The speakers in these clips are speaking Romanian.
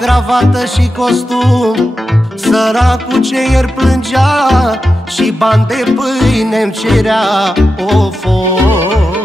cravată și costum. Săracul ce ieri plângea Și bani de pâine-mi cerea of, of.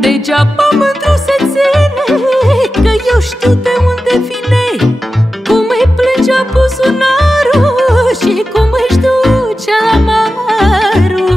Degeaba mândru se ține Că eu știu de unde vine. Cum îi plângea buzunarul Și cum își ducea amarul.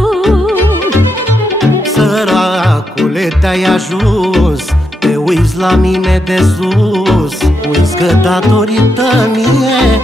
Săracule, te-ai ajuns Te uiți la mine de sus Uiți că datorită mie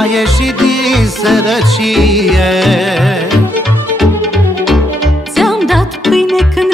Ai ieșit din sărăcie. Ți-am dat pâine când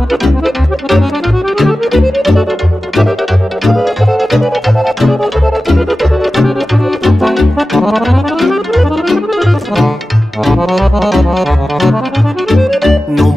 Nu-mi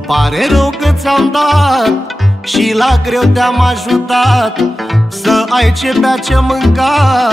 pare rău că ți-am dat Și la greu te-am ajutat Să ai ce bea ce mânca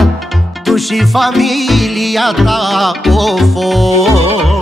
Tu și familia ta of, of.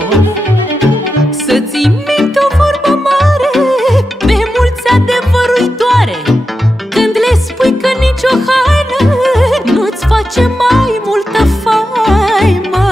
Mai multă faimă.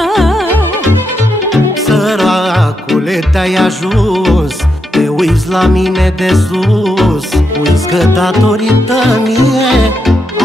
Săracule, te-ai ajuns Te uiți la mine de sus. Uiți că datorită mie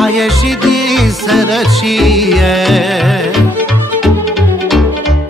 Ai ieșit din sărăcie.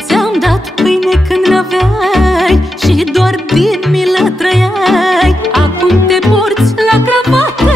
Ți-am dat pâine când n-aveai Și doar din milă trăiai. Acum te porți la cravată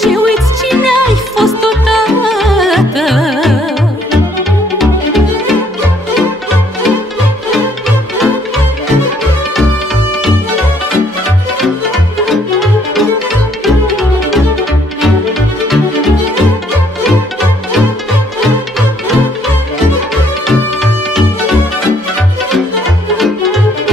Și uiți cine ai fost odată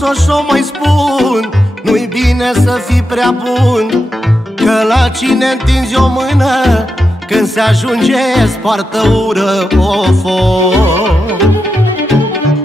mai spus-o și-o mai spun Nu-i bine să fii prea bun Că la cine întinzi o mână Când se ajunge poartă ură of, of.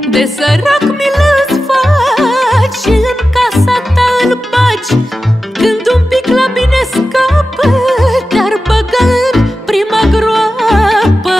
De sărac mi-l îți faci Și în casa ta îl bagi Când un pic la bine scapă Te-ar băga în prima groapă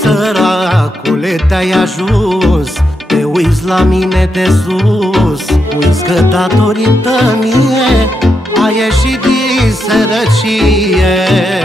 Săracule, te-ai ajuns Te uiți la mine de sus Uiți că datorită mie Ai ieșit din sărăcie